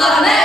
만나네.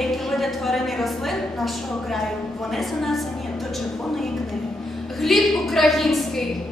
деякі види тварин і рослин нашого краю, вони занесені до червоної книги. Глід український,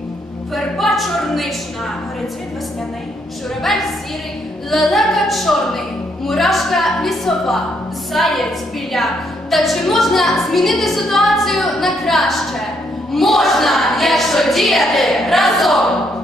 верба чорнична, горицвіт весняний, журавель сірий, лелека чорний, мурашка лісова, заяць біля. Та чи можна змінити ситуацію на краще? Можна, якщо діяти разом!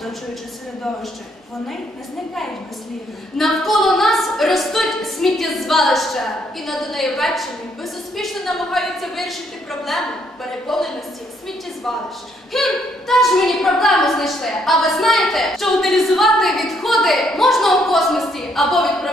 оточуюче середовище, вони не зникають безслідно. Навколо нас ростуть сміттєзвалища, і на Донеєвеччині безуспішно намагаються вирішити проблему переповненості сміттєзвалищ. Хм, теж мені проблему знайшли. А ви знаєте, що утилізувати відходи можна у космосі або від відправити?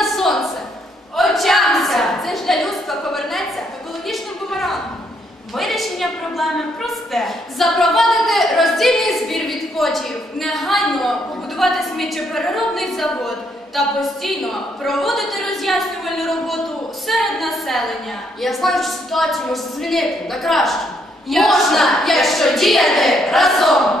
проблеми просте. Запровадити роздільний збір відходів, негайно побудувати сміттєпереробний завод та постійно проводити роз'яснювальну роботу серед населення. Я знаю, що ситуацію можна змінити на краще. Можна, якщо діяти разом.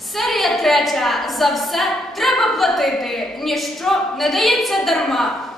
Серія третя за все треба платити. Ніщо не дається дарма.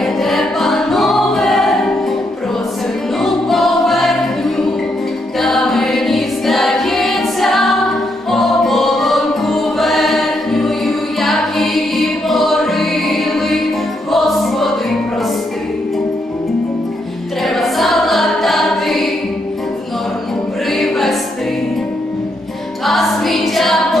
а сміття.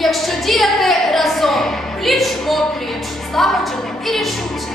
Якщо діяти разом, Пліч опліч. злагоджено і рішуче.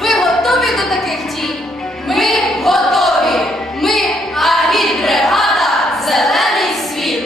Ви готові до таких дій? Ми готові! Ми агітбригада Зелений світ.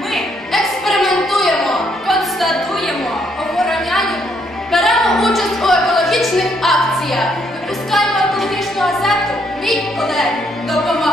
Ми Експериментуємо, констатуємо. охороняємо, беремо участь у екологічних акціях, випускаємо екологічну газету Мій колег. Допомагаємо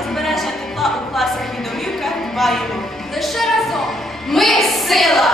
маємо. Збереження тепла у класах і домівках дбаємо. Лише разом. Ми сила,